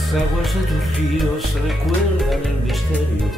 Las aguas de tus ríos recuerdan el misterio.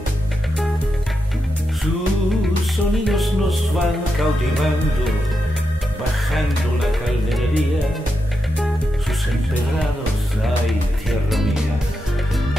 Sus sonidos nos van cautivando, bajando la calderería. Sus empedrados, ay, tierra mía,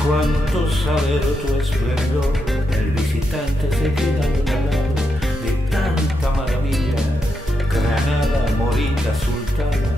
cuánto saber tu esplendor. El visitante se queda lado de tanta maravilla. Granada, Morita, Sultana,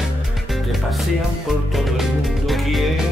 te pasean por todo el mundo. ¿Quién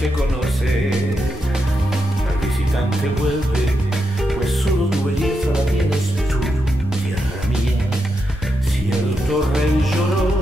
te conoce? Al visitante vuelve, pues solo tu belleza la tienes tú, tierra mía. Cierto rey lloró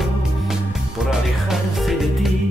por alejarse de ti,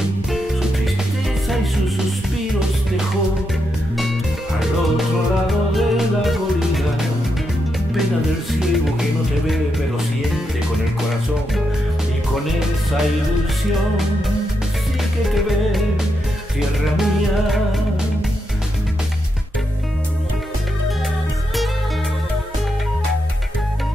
su tristeza y sus suspiros dejó al otro lado de la colina. Pena del ciego que no te ve, pero siente con el corazón y con esa ilusión sí que te ve, tierra mía.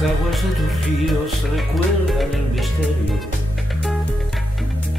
Las aguas de tus ríos recuerdan el misterio.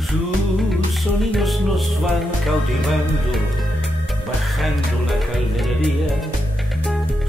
Sus sonidos nos van cautivando, bajando la calderería.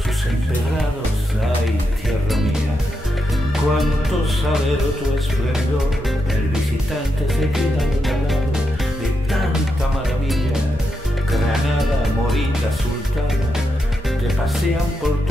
Sus empedrados, ay, tierra mía, cuánto saber tu esplendor. El visitante se queda lado de tanta maravilla. Granada, Morita, Sultana, te pasean por todo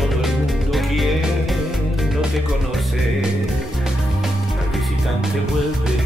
te conoce? Al visitante vuelve,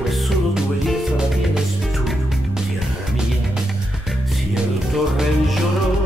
pues solo tu belleza la tienes tú, tierra mía. Cierto rey lloró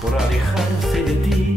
por alejarse de ti,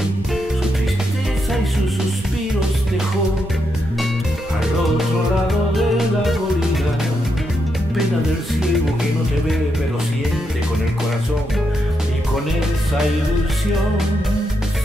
su tristeza y sus suspiros dejó al otro lado de la colina. Pena del ciego que no te ve, pero siente con el corazón y con esa ilusión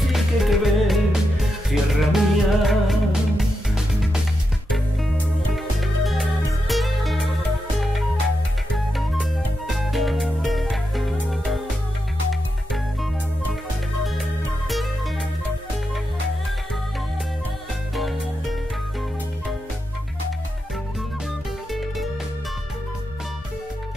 sí que te ve, tierra mía.